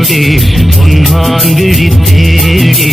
தேடி பொன்மான் விழி தேடி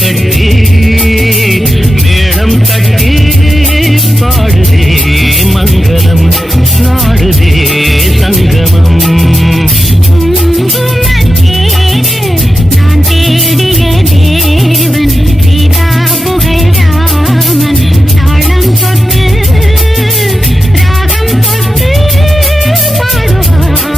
கட்டி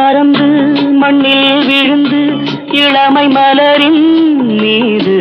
மறந்து மண்ணில் விழுந்து இளமை மலரின் மீது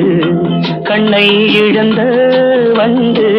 கண்ணை இழந்த வந்து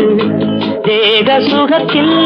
தேக சுகத்தில்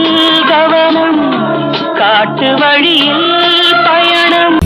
கவனம் காட்டு வழியில் பயணம்.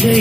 பூங்கை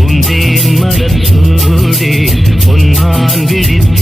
உந்தேன் மலர் சூடே பொன்னான் விழித்த